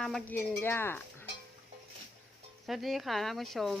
ามากินหญ้า สวัสดีค่ะท่านผู้ชม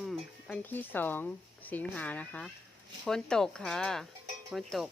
วันที่สองสิงหานะคะฝนตกค่ะฝนตก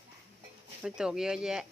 ฝนตกเยอะแยะ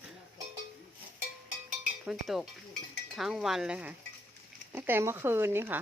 ฝนตกทั้งวันเลยค่ะ ตั้งแต่เมื่อคืนนี่ค่ะ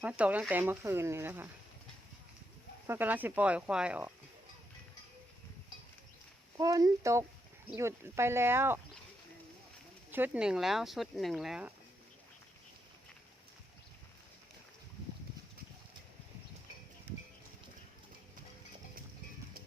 ฝนตกตั้งแต่เมื่อคืนนี่แล้วค่ะเพื่อกำลังสิปล่อยควายออกฝนตกหยุดไปแล้ว ชุดหนึ่งแล้วชุดหนึ่งแล้ว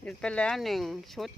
หยุดไปแล้วหนึ่งชุด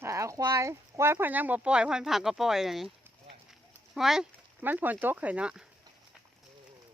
ถ้าเอาควาย ควายเพันยังบ่ปล่อยเพันผักก็ปล่อยอย่างนี้ ไว้มันผลตกเคยเนาะ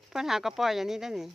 เพันหากก็ปล่อยอย่างนี้ได้นี่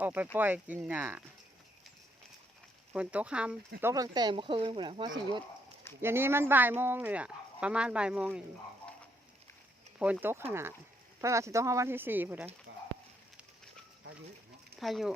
ออกไปปล่อยกินน่ะฝนตกค่ำตกตั้งแต่เมื่อคืนพุ่นน่ะเพราะสิยุดอย่างนี้มันบ่ายโมงเลยอะประมาณบ่ายโมงอย่างนี้ฝนตกขนาดเพิ่นว่าสิต้องเข้าวันที่สี่พุ่นใดพายุพายุ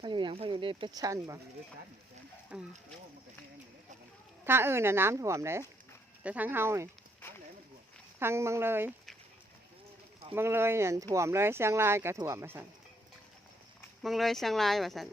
พายุอย่างพายุเดปชันบ่มีด้วยกันอยู่กันอ่าโอ้มันบ่ทางอื่นน่ะน้ำท่วมเลยแต่ทางเฮานี่ ถ่วงทางเมืองเลยเมืองเลยเนี่ยถ่วมเลยเชียงรายก็ถ่วมมาสั่นเมืองเลยเชียงรายว่าสั่น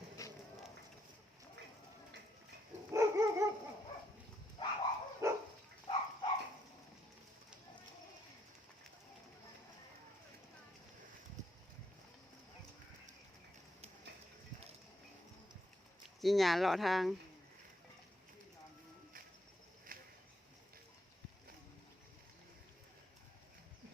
จีหยาเลาะทาง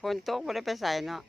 ฝนตกไม่ได้ไปใส่เนาะ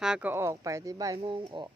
หาก็ออกไปที่บ่ายโมงออก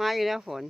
มาอีกแล้วฝน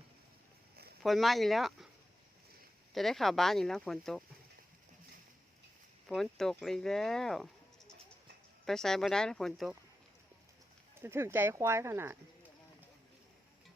ฝนมาอีกแล้ว จะได้ข่าวบ้านอีกแล้วฝนตก ฝนตกอีกแล้ว ไปใส่บ่ได้แล้วฝนตก จะถึกใจควายขนาด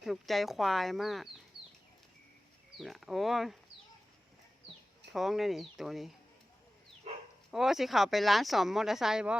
ถูกใจควายมาก โอ้ท้องได้นี่ ตัวนี้ โอ้สิเขับไปร้านสอมมอเตอร์ไซค์บ่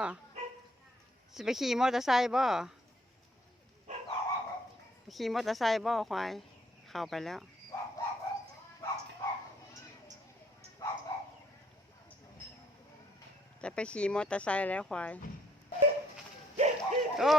สิไปขี่มอเตอร์ไซค์บ่ขี่มอเตอร์ไซค์บ่ควาย เข้าไปแล้วจะไปขี่มอเตอร์ไซค์แล้วควาย โอ้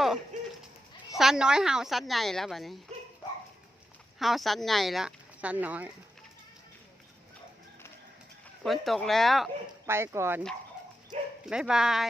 สันน้อยเห่าสันใหญ่แล้วบัดนี้ เห่าสันใหญ่แล้ว สันน้อยฝนตกแล้วไปก่อน บ๊ายบาย